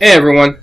Hey everyone.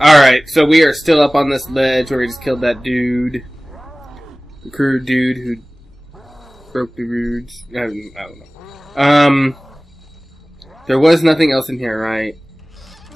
Alright, so we are still up on this ledge where we just killed that dude. The crew dude who broke the roots. I don't, know. Um, there was nothing else in here, right?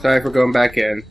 Sorry for going back in.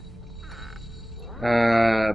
Uh.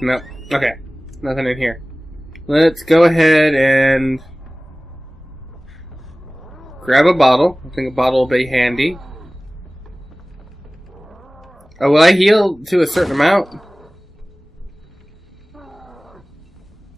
No. Okay. Nothing in here. Let's go ahead and grab a bottle. I think a bottle will be handy. Oh, will I heal to a certain amount?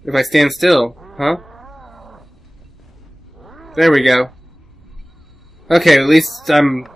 If I stand still, huh? There we go. Okay, at least I'm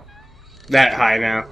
that high now.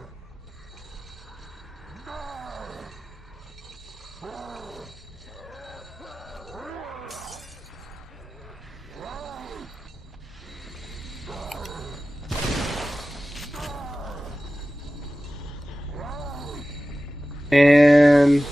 And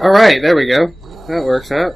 All right, there we go. That works out.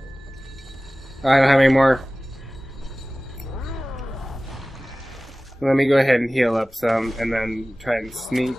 I don't have any more. Let me go ahead and heal up some, and then try and sneak.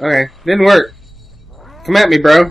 Okay, didn't work. Come at me, bro.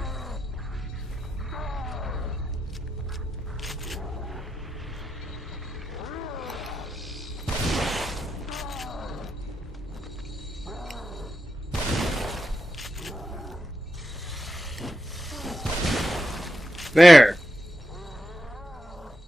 There.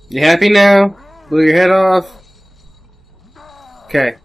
You happy now? Blew your head off? Okay.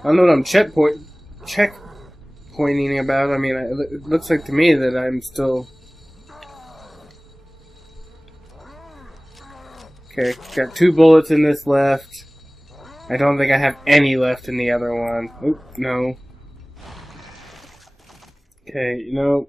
I don't know what I'm check point check pointing about. I mean, it looks like to me that I'm still. Okay, got two bullets in this left. I don't think I have any left in the other one. Oop, no. Okay, you know,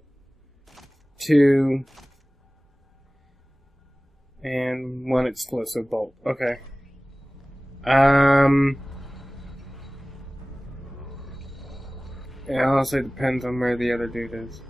two, and one explosive bolt. Okay. Um. It honestly depends on where the other dude is.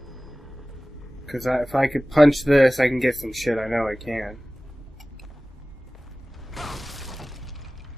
Because if I could punch this, I can get some shit. I know I can.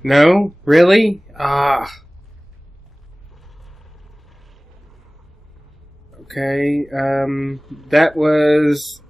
No? Really? Ah. Okay, um, that was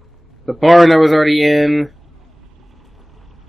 the barn I was already in.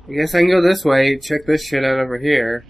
I guess I can go this way, check this shit out over here.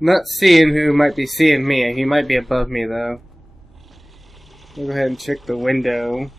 Not seeing who might be seeing me. He might be above me, though. I'll go ahead and check the window.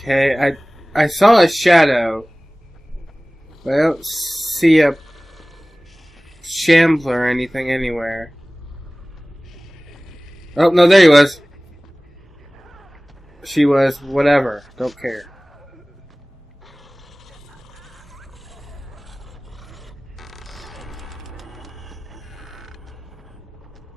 Okay, I I saw a shadow. But I don't see a shambler or anything anywhere. Oh, no, there he was. She was, whatever. Don't care.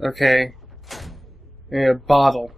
Okay. a bottle.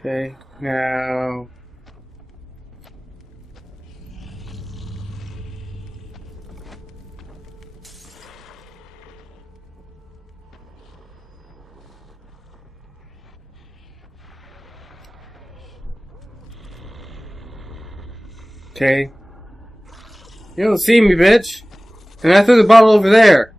Okay, now... Okay. You don't see me, bitch. And I threw the bottle over there.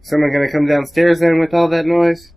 Someone gonna come downstairs then with all that noise?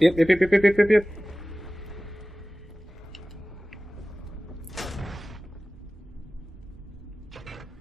Yep, yep, yep, yep, yep, yep, yep.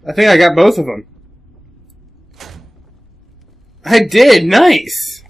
I think I got both of them. I did! Nice!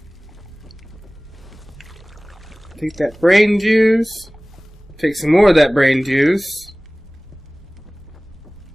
Take that brain juice. Take some more of that brain juice.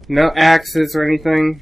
No axes or anything.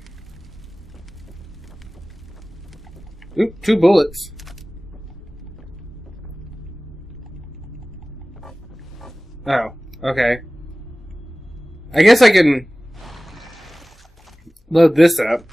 Oop, two bullets. Oh, okay. I guess I can load this up.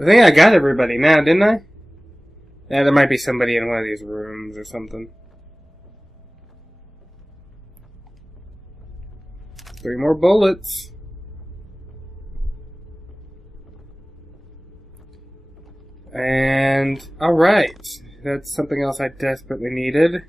I think I got everybody now, didn't I? Yeah, there might be somebody in one of these rooms or something. Three more bullets. And, alright. That's something else I desperately needed.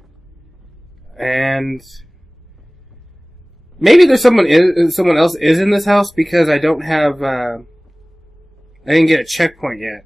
And, maybe there's someone someone else is in this house because I don't have, uh, I didn't get a checkpoint yet.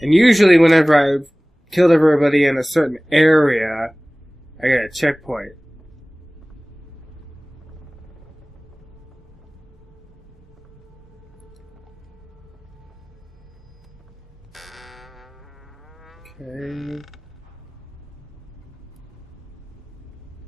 And usually whenever I've killed everybody in a certain area, I get a checkpoint. Okay.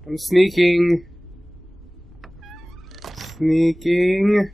I'm sneaking. Sneaking.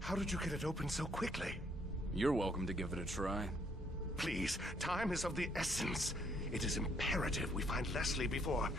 How did you get it open so quickly? You're welcome to give it a try. Please, time is of the essence. It is imperative we find Leslie before.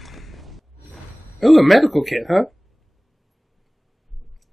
Oh, a medical kit, huh?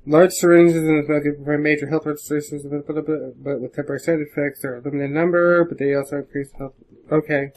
Large syringes and the can provide major health registrations, but, but, but, but with temporary side effects. They're a limited number, but they also increase health. Okay.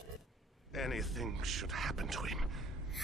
Anything should happen to him.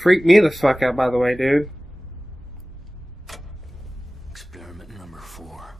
Freak me the fuck out, by the way, dude. Experiment number four.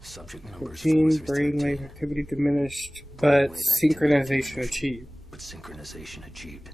Subject numbers Gene, 4 through brainwave activity diminished, but synchronization achieved. but synchronization achieved.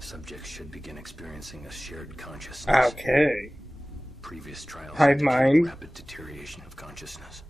Subjects should begin experiencing a shared consciousness. Okay. Previous trials Hive mind. rapid deterioration of consciousness.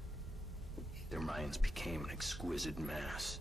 Their minds became an exquisite mass,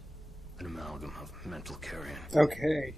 an amalgam of mental carrion. Okay.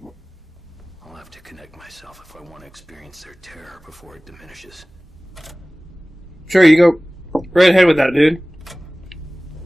I'll have to connect myself if I want to experience their terror before it diminishes. Sure, you go right ahead with that, dude.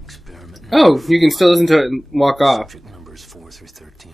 Experiment. Oh, you can still listen to it and walk off. Subject numbers 4 through 13.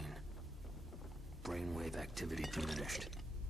Brainwave activity diminished,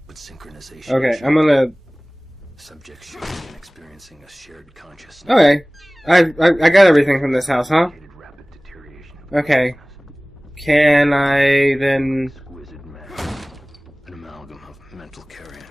but synchronization. Okay. I'm gonna. Should begin experiencing a shared consciousness. Okay. I, I I got everything from this house, huh? Indicated rapid deterioration of Okay. Can I then? An amalgam of mental carrion.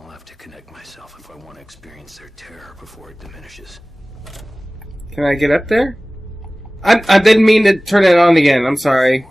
I'll have to connect myself if I want to experience their terror before it diminishes. Can I get up there? I I didn't mean to turn it on again. I'm sorry.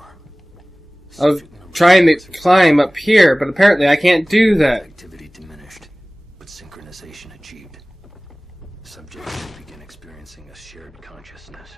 I was trying to climb up here, but apparently I can't do that. Activity diminished, but synchronization achieved. Subjects should begin experiencing a shared consciousness.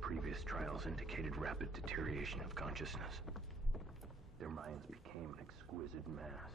Previous trials indicated rapid deterioration of consciousness. Their minds became an exquisite mass,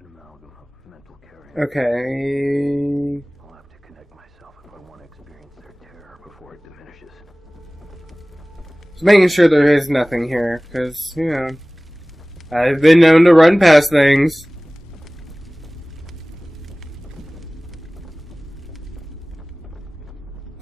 an amalgam of mental carrion. Okay. I'll have to connect myself if I want to experience their terror before it diminishes. Just making sure there is nothing here, because, you know, I've been known to run past things.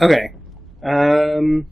Okay. Um.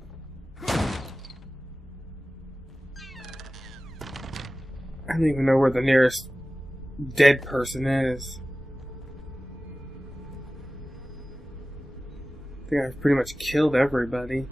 I don't even know where the nearest dead person is. I think I've pretty much killed everybody.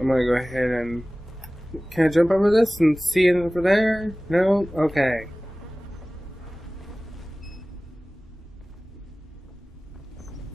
I'm gonna go ahead and. Can I jump over this and see it over there? No? Okay.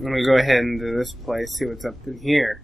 I'm gonna go ahead into this place, see what's up in here.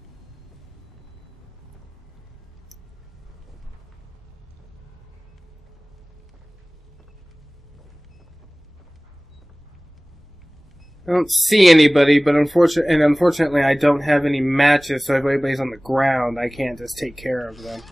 I don't see anybody, but unfortunately, and unfortunately, I don't have any matches. So if anybody's on the ground, I can't just take care of them.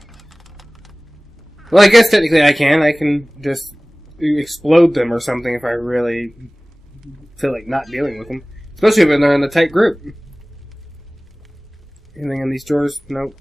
Well, I guess technically I can. I can just explode them or something if I really feel like not dealing with them. Especially when they're in a tight group. Anything in these drawers? Nope.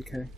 Okay.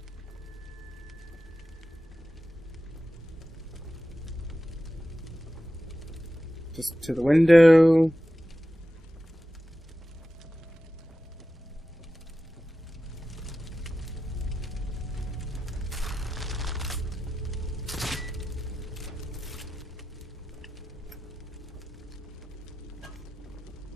Just to the window.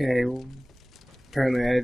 Okay, well, apparently I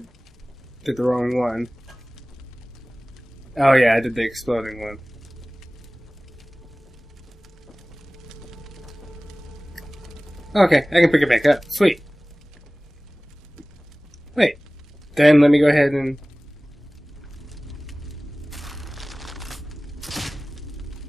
did the wrong one. Oh yeah, I did the exploding one. Okay, I can pick it back up. Sweet. Wait. Then let me go ahead and...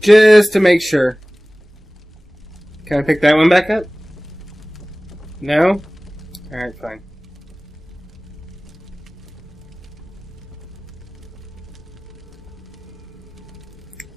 Just to make sure. Can I pick that one back up? No? Alright, fine.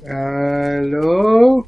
Hello?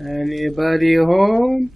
Anybody home?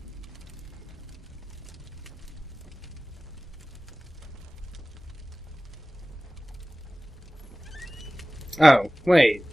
Oh, wait.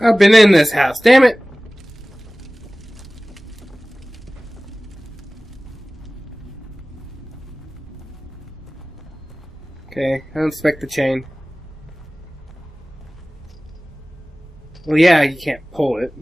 I've been in this house, damn it! Okay, I don't expect the chain. Well, yeah, you can't pull it.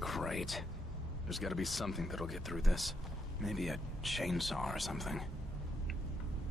Great. There's gotta be something that'll get through this. Maybe a chainsaw or something.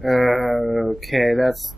Uh, okay, that's...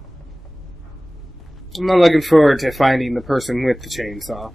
I'm not looking forward to finding the person with the chainsaw.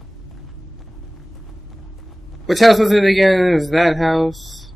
Which house was it again? Is that house?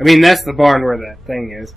I mean, that's the barn where that thing is.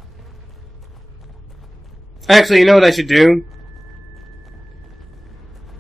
Actually, you know what I should do?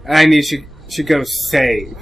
I need to should go save.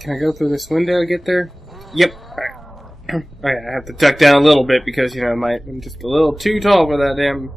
Can I go through this window to get there? Yep. Alright. Alright, I have to duck down a little bit because, you know, my, I'm just a little too tall for that damn...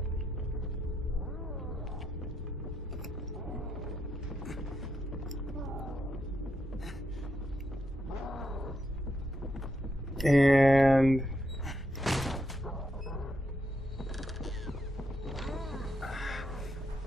And...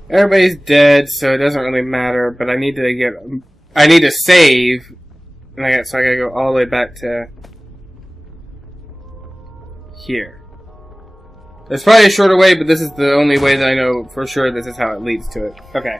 Everybody's dead, so it doesn't really matter, but I need to get... I need to save, and I got, so I gotta go all the way back to... Here. There's probably a shorter way, but this is the only way that I know for sure this is how it leads to it. Okay.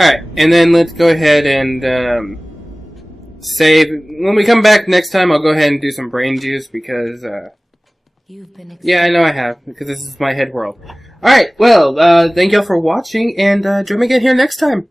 Alright, and then let's go ahead and, um, save. When we come back next time, I'll go ahead and do some brain juice because, uh, You've been yeah, I know I have, because this is my head world. Alright, well, uh, thank y'all for watching, and, uh, join me again here next time.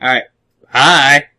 Alright, bye!